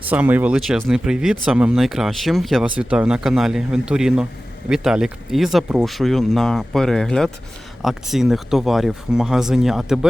Самий величезний привіт, самим найкращим. Я вас вітаю на каналі Вентуріно Віталік і запрошую на перегляд акційних товарів в магазині АТБ.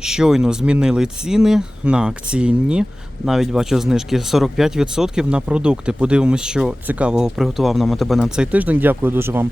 Щойно змінили ціни на акційні. Навіть бачу знижки 45% на продукти. Подивимось, що цікавого приготував нам АТБ на цей тиждень. Дякую дуже вам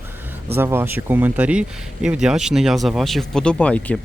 за ваші коментарі і вдячний я за ваші вподобайки.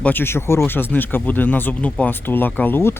Бачу, що хороша знижка буде на зубну пасту Лакалут.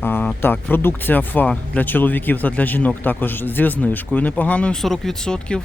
А, так, продукція ФА для чоловіків та для жінок також зі знижкою непоганою 40%.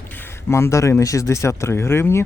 Мандарини 63 гривні,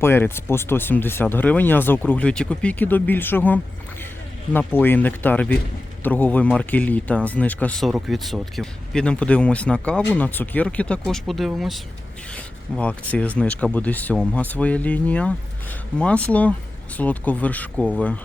перець по 170 гривень. Я заокруглюю ті копійки до більшого. Напої нектар від торгової марки Літа, знижка 40%. Підемо подивимось на каву, на цукерки також подивимось. В акції знижка буде сьомга своя лінія. Масло солодковершкове.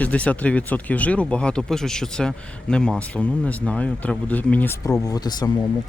63% жиру. Багато пишуть, що це не масло. Ну не знаю, треба буде мені спробувати самому.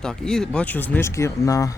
Так, і бачу знижки на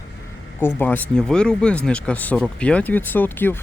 ковбасні вироби. Знижка 45%.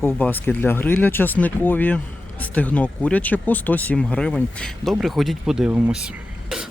Ковбаски для гриля часникові. Стегно куряче по 107 гривень. Добре, ходіть подивимось.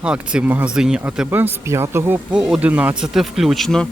Акції в магазині АТБ з 5 по 11 включно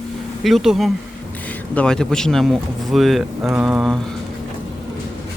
лютого. Давайте почнемо в е,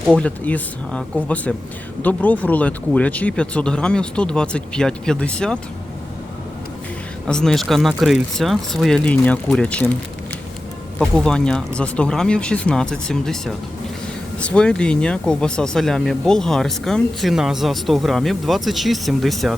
огляд із е, ковбаси. Добров рулет курячий 500 грамів 125,50. Знижка на крильця, своя лінія курячі. Пакування за 100 грамів 16,70. Своя лінія ковбаса салямі болгарська. Ціна за 100 грамів 26,70.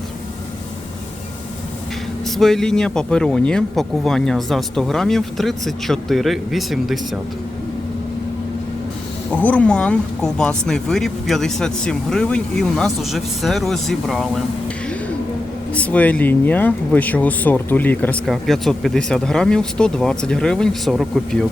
Своя лінія папероні. Пакування за 100 грамів 34,80. Гурман, ковбасний виріб 57 гривень і у нас вже все розібрали. Своя лінія вищого сорту лікарська 550 грамів 120 гривень 40 копійок.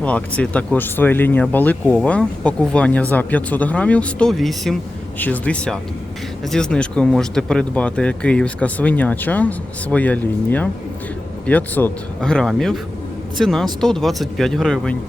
В акції також своя лінія баликова. Пакування за 500 грамів 108,60. Зі знижкою можете придбати київська свиняча, своя лінія 500 грамів. Ціна 125 гривень.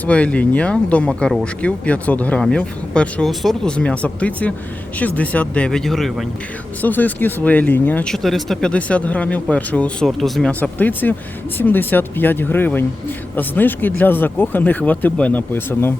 Своя лінія до макарошків 500 грамів першого сорту з м'яса птиці 69 гривень. Сосиски своя лінія 450 грамів першого сорту з м'яса птиці 75 гривень. Знижки для закоханих в АТБ написано.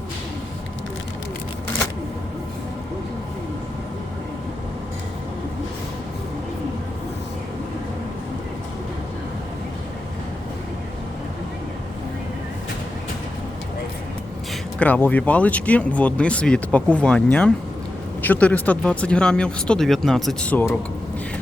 Крабові палички, водний світ, пакування 420 грамів 119,40.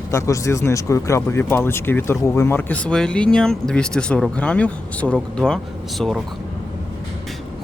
Також зі знижкою крабові палички від торгової марки Своя лінія 240 грамів 42,40.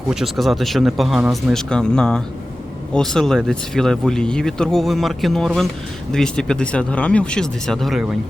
Хочу сказати, що непогана знижка на оселедець філе в олії від торгової марки Норвен 250 грамів 60 гривень.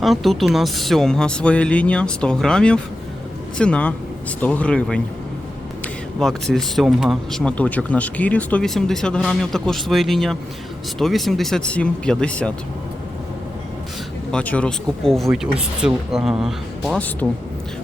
А тут у нас сьомга своя лінія 100 грамів, ціна 100 гривень. В акції сьомга шматочок на шкірі 180 грамів, також своя лінія 187,50. Бачу, розкуповують ось цю а, пасту.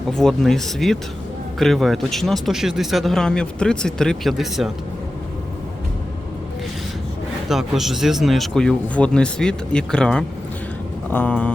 Водний світ, креветочна 160 грамів, 33,50. Також зі знижкою водний світ, ікра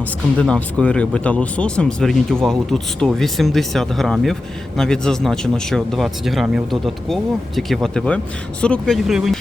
скандинавської риби та лососем. Зверніть увагу, тут 180 грамів. Навіть зазначено, що 20 грамів додатково, тільки в АТВ. 45 гривень.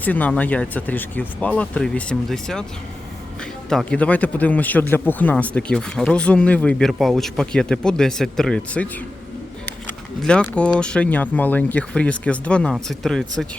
Ціна на яйця трішки впала, 3,80. Так, і давайте подивимося, що для пухнастиків. Розумний вибір пауч пакети по 10,30. Для кошенят маленьких фріски з 12,30.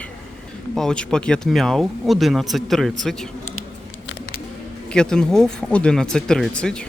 Пауч пакет мяу 11,30. Кетенгоф 11.30.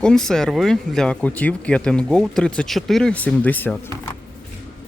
Консерви для котів Кетенгоу 34,70.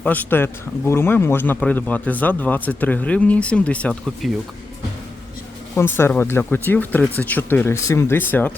Паштет гурме можна придбати за 23 гривні 70 копійок. Консерва для котів 34,70.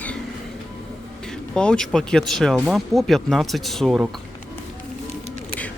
Пауч пакет шелма по 15,40.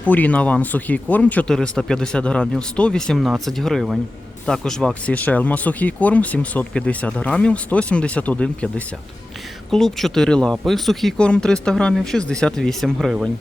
Пуріна ван сухий корм 450 грамів 118 гривень. Також в акції шельма сухий корм 750 грамів 171,50. Клуб 4 лапи, сухий корм 300 грамів 68 гривень.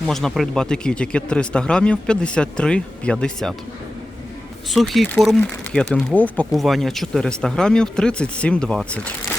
Можна придбати кітіки 300 грамів 53,50. Сухий корм Кетингов, пакування 400 грамів 37,20.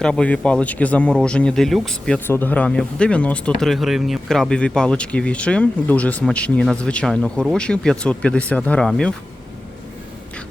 Крабові палички заморожені делюкс 500 грамів 93 гривні. Крабові палички вічі дуже смачні, надзвичайно хороші 550 грамів.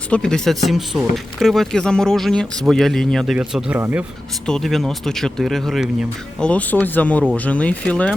157,40. Креветки заморожені, своя лінія 900 грамів, 194 гривні. Лосось заморожений філе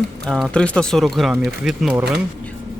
340 грамів від Норвен.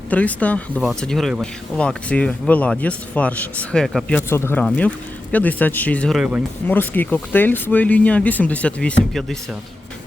320 гривень. В акції Веладіс фарш з хека 500 грамів 56 гривень. Морський коктейль своя лінія 88,50.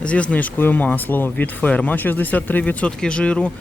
Зі знижкою масло від ферма 63% жиру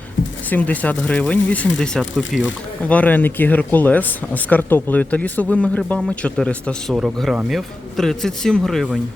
70 гривень 80 копійок. Вареники Геркулес з картоплею та лісовими грибами 440 грамів 37 гривень.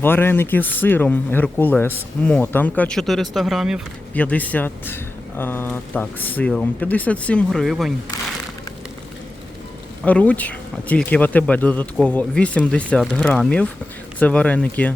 Вареники з сиром Геркулес мотанка 400 грамів 50 а, так, сиром 57 гривень. Руть, тільки в АТБ додатково 80 грамів. Це вареники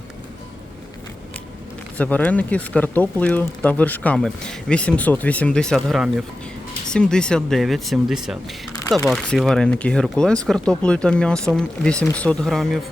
це вареники з картоплею та вершками. 880 грамів. 79,70. Та в акції вареники Геркулес з картоплею та м'ясом 800 грамів.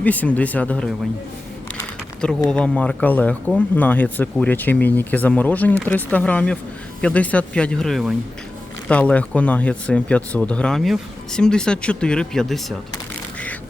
80 гривень. Торгова марка Легко. Нагетси курячі мініки заморожені 300 грамів 55 гривень. Та легко нагетси 500 грамів 74,50.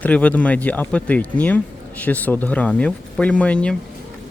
Три ведмеді апетитні 600 грамів пельмені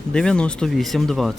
98,20.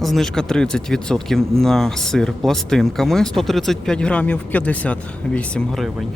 Знижка 30% на сир пластинками 135 грамів 58 гривень.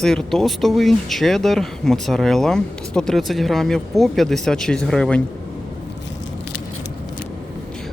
Сир тостовий, чеддер, моцарелла 130 грамів по 56 гривень.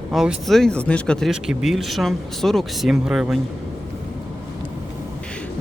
А ось цей знижка трішки більша 47 гривень.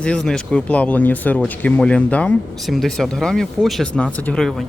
Зі знижкою плавлені сирочки Моліндам 70 грамів по 16 гривень.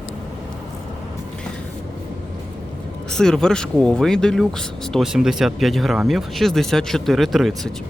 Сир вершковий делюкс 175 грамів 64,30.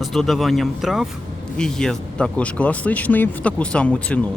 З додаванням трав і є також класичний в таку саму ціну.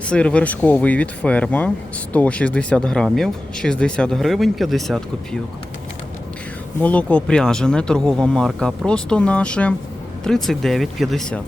Сир вершковий від ферма 160 грамів 60 гривень 50 копійок. Молоко пряжене, торгова марка Просто наше 39,50.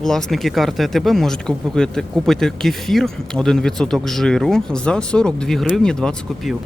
Власники карти АТБ можуть купити, купити кефір 1% жиру за 42 гривні 20 копійок.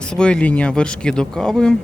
Своя лінія вершки до кави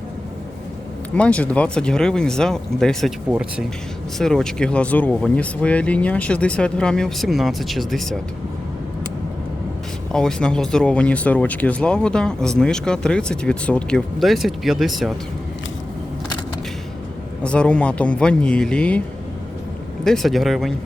майже 20 гривень за 10 порцій. Сирочки глазуровані, своя лінія 60 грамів 17,60. А ось на глазуровані сирочки з лагода знижка 30% 10,50. З ароматом ванілії 10 гривень.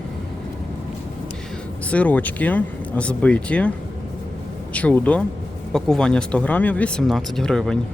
Сирочки збиті. Чудо. Пакування 100 грамів 18 гривень.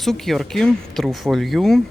Цукерки труфолью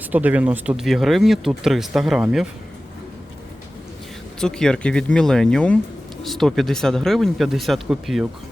192 гривні, тут 300 грамів. Цукерки від Millennium 150 гривень 50 копійок.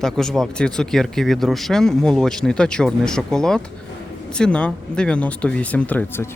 Також в акції цукерки від Рошен, молочний та чорний шоколад. Ціна 98,30.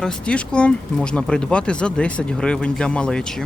Ростішку можна придбати за 10 гривень для малечі.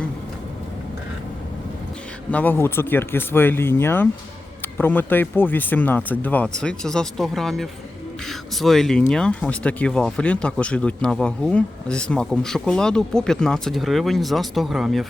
На вагу цукерки своя. Прометей по 18,20 за 100 грамів. Своя ось такі вафлі, також йдуть на вагу зі смаком шоколаду по 15 гривень за 100 грамів.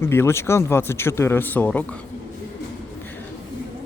Білочка 24,40.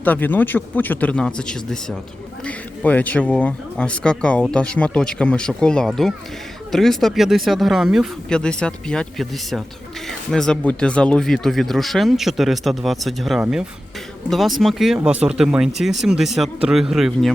Та віночок по 14,60. Печиво з какао та шматочками шоколаду 350 грамів 55,50. Не забудьте за ловіту від Рошен 420 грамів. Два смаки в асортименті 73 гривні.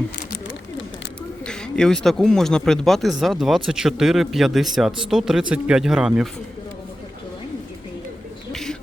І ось таку можна придбати за 24,50 135 грамів.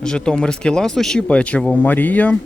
Житомирські ласощі, печиво Марія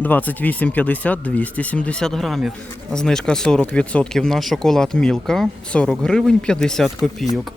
28,50 270 грамів. Знижка 40% на шоколад Мілка 40 гривень 50 копійок.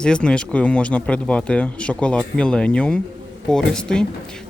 Зі знижкою можна придбати шоколад Millennium пористий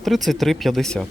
33,50.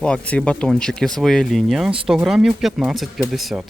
В акції батончики своя лінія 100 грамів 15,50.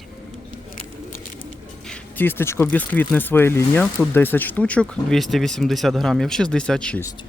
Тістечко бісквітне своя лінія. Тут 10 штучок, 280 грамів 66.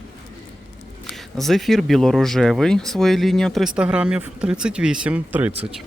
Зефір білорожевий своя лінія 300 грамів 38,30.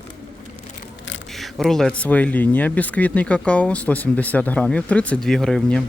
Рулет своя лінія бісквітний какао 170 грамів 32 гривні.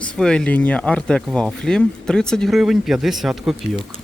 Своя лінія Артек Вафлі 30 гривень 50 копійок.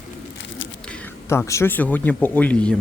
Так, що сьогодні по олії?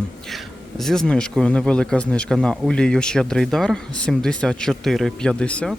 Зі знижкою невелика знижка на олію Щедрий дар 74,50.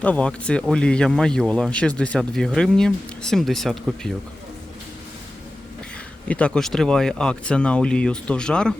Та в акції олія Майола 62 гривні 70 копійок. І також триває акція на олію Стожар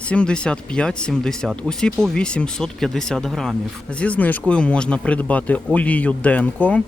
75,70. Усі по 850 грамів. Зі знижкою можна придбати олію Денко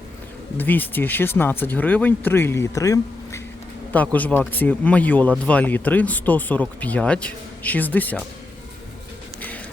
216 гривень 3 літри. Також в акції Майола 2 літри 145,60.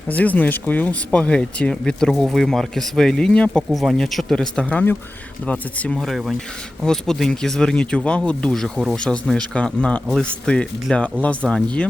Зі знижкою спагетті від торгової марки Своя лінія, пакування 400 грамів 27 гривень. Господинки, зверніть увагу, дуже хороша знижка на листи для лазаньї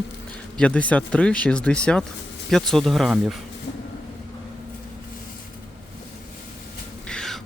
53,60 500 грамів.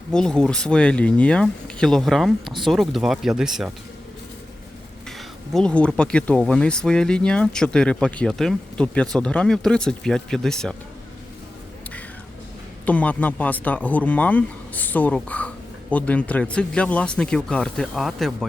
Булгур своя лінія, кілограм 42,50. Булгур пакетований своя лінія, 4 пакети. Тут 500 грамів 35,50. Томатна паста гурман 41,30 для власників карти АТБ.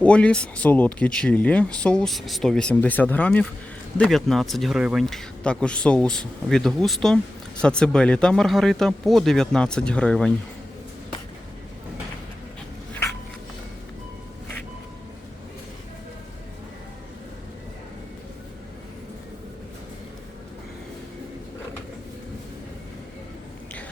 Оліс, солодкий чилі, соус 180 грамів 19 гривень. Також соус від густо, сацебелі та маргарита по 19 гривень.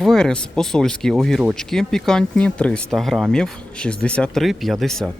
Верес посольські огірочки пікантні 300 грамів 63,50.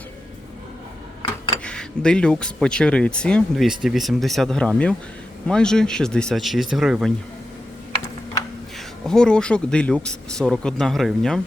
Делюкс печериці 280 грамів майже 66 гривень. Горошок делюкс 41 гривня.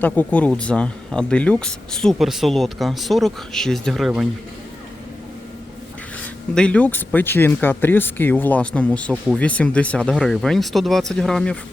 Та кукурудза делюкс супер солодка 46 гривень. Делюкс печінка тріски у власному соку 80 гривень 120 грамів.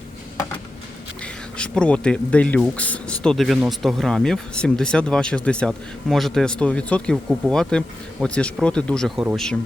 Шпроти Делюкс 190 грамів 72,60. Можете 100% купувати. Оці шпроти дуже хороші.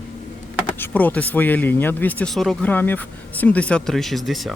Шпроти своя лінія 240 грамів 73,60.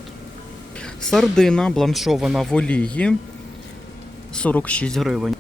Сардина бланшована в олії 46 гривень.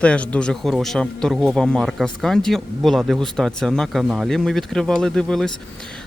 Теж дуже хороша торгова марка Сканді. Була дегустація на каналі. Ми відкривали, дивились.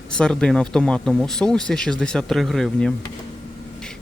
Сардина в томатному соусі 63 гривні.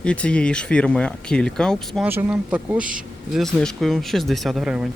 І цієї ж фірми кілька обсмажена, також зі знижкою 60 гривень.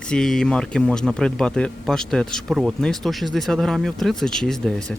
Цієї марки можна придбати паштет шпротний 160 грамів 36,10.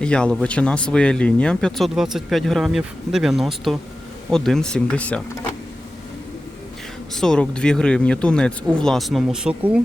Яловичина своя лінія 525 грамів 91,70. 42 гривні тунець у власному соку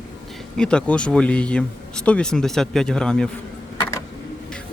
і також в олії 185 грамів.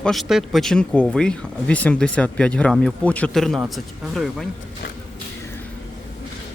Паштет печінковий 85 грамів по 14 гривень.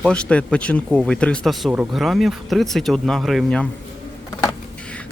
Паштет печінковий 340 грамів 31 гривня.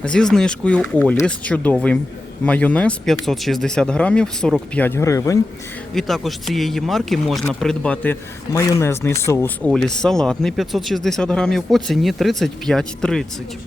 Зі знижкою Оліс чудовий майонез 560 грамів 45 гривень. І також цієї марки можна придбати майонезний соус Оліс салатний 560 грамів по ціні 35,30.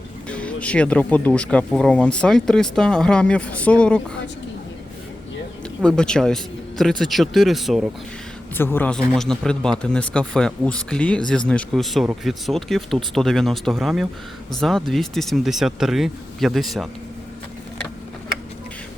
Щедро подушка провансаль 300 грамів 40 Вибачаюсь, 34,40. Цього разу можна придбати Нескафе у склі зі знижкою 40%, тут 190 грамів за 273,50.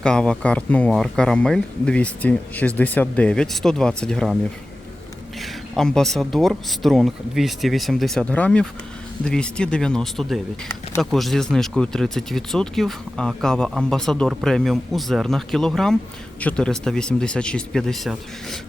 Кава Карт Нуар Карамель 269, 120 грамів. Амбасадор Стронг 280 грамів 299. Також зі знижкою 30%, а кава Амбасадор преміум у зернах кілограм 486,50.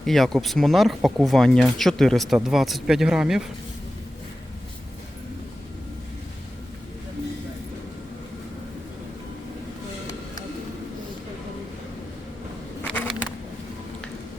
Якобс Монарх пакування 425 грамів.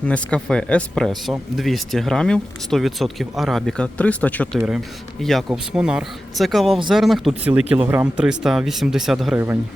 Нескафе Еспресо 200 грамів, 100% арабіка 304. Якобс Монарх. Це кава в зернах, тут цілий кілограм 380 гривень.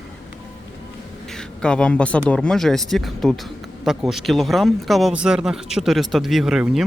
Кава Амбасадор Majestic, тут також кілограм кава в зернах 402 гривні.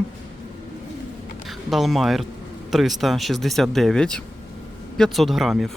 Далмайер 369 500 грамів.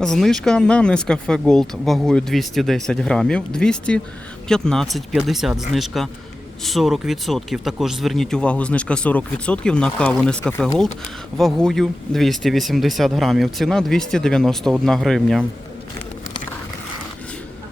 Знижка на Nescafe Gold вагою 210 грамів, 215,50 знижка 40%. Також зверніть увагу, знижка 40% на каву Nescafe Gold вагою 280 грамів. Ціна 291 гривня.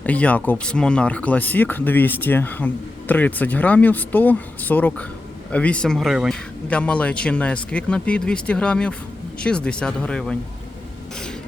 Якобс Монарх Класік 230 грамів 148 гривень. Для малечі Несквік напій 200 грамів 60 гривень.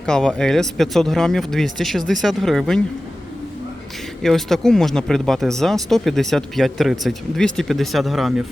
Кава Еліс 500 грамів 260 гривень. І ось таку можна придбати за 155,30 250 грамів.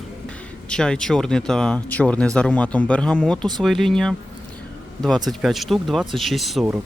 Чай чорний та чорний з ароматом бергамоту своя лінія 25 штук 26,40.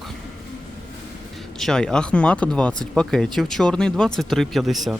Чай Ахмат 20 пакетів чорний 23,50.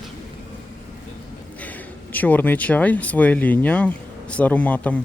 Чорний чай своя з ароматом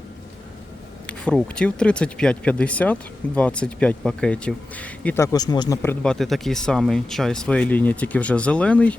фруктів 35,50, 25 пакетів. І також можна придбати такий самий чай своєї лінії, тільки вже зелений,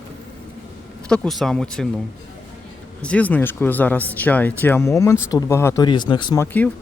в таку саму ціну. Зі знижкою зараз чай Tia Moments, тут багато різних смаків.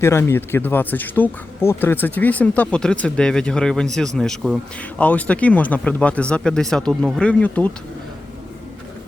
Пірамідки 20 штук по 38 та по 39 гривень зі знижкою. А ось такий можна придбати за 51 гривню. Тут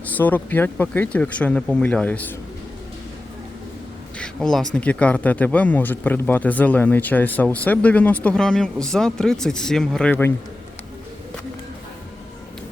45 пакетів, якщо я не помиляюсь. Власники карти АТБ можуть придбати зелений чай Саусеп 90 грамів за 37 гривень.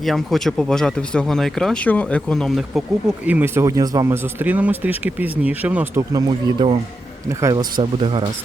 Я вам хочу побажати всього найкращого, економних покупок, і ми сьогодні з вами зустрінемось трішки пізніше в наступному відео. Нехай вас все буде гаразд.